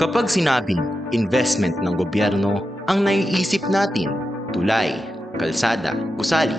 Kapag sinabing investment ng gobyerno, ang naiisip natin, tulay, kalsada, gusali.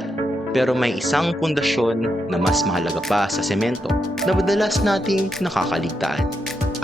Pero may isang pundasyon na mas mahalaga pa sa semento na madalas nating nakakaligtaan.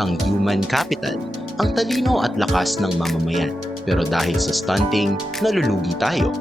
Ang human capital, ang talino at lakas ng mamamayan. Pero dahil sa stunting, nalulugi tayo.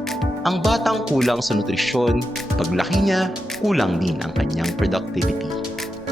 Ang batang kulang sa nutrisyon, paglaki niya, kulang din ang kanyang productivity.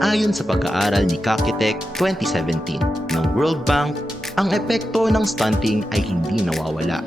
Ayon sa pag-aaral ni Kakitek 2017 ng World Bank, ang epekto ng stunting ay hindi nawawala.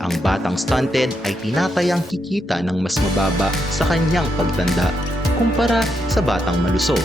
Ang batang stunted ay tinatayang kikita ng mas mababa sa kanyang pagtanda kumpara sa batang malusog.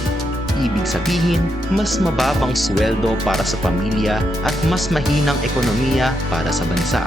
Ibig sabihin, mas mababang sweldo para sa pamilya at mas mahinang ekonomiya para sa bansa.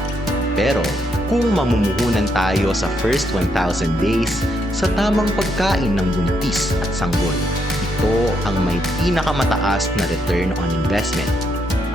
Pero kung mamumuhunan tayo sa first 1,000 days sa tamang pagkain ng buntis at sanggol, ito ang may pinakamataas na return on investment.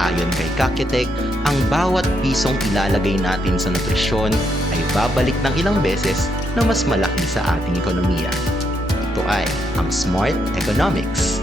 Ayon kay Kakitek, ang bawat pisong ilalagay natin sa nutrisyon ay babalik ng ilang beses na mas malaki sa ating ekonomiya. Ito ay ang Smart Economics.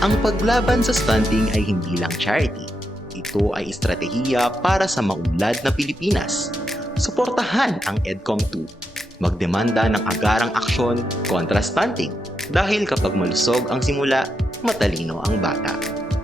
Ang paglaban sa stunting ay hindi lang charity. Ito ay estratehiya para sa maunlad na Pilipinas. Suportahan ang EDCOM 2. Magdemanda ng agarang aksyon kontra stunting dahil kapag malusog ang simula, matalino ang bata.